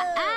아, 아.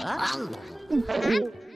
Hmm?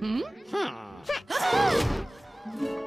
Hmm? hmm? hmm?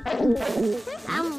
Tá um.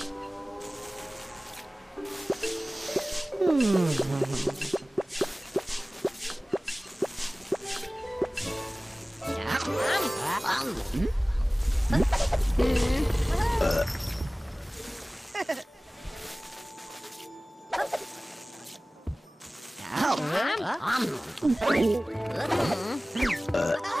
Uh.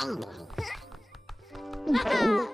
Uh-oh.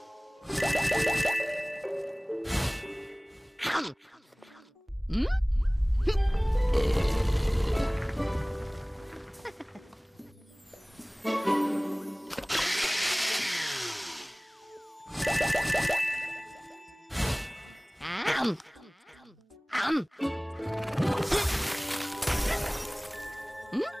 Hmm?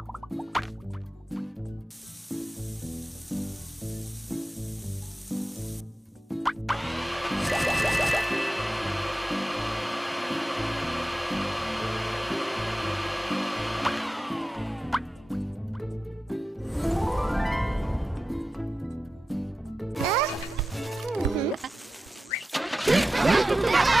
Ah!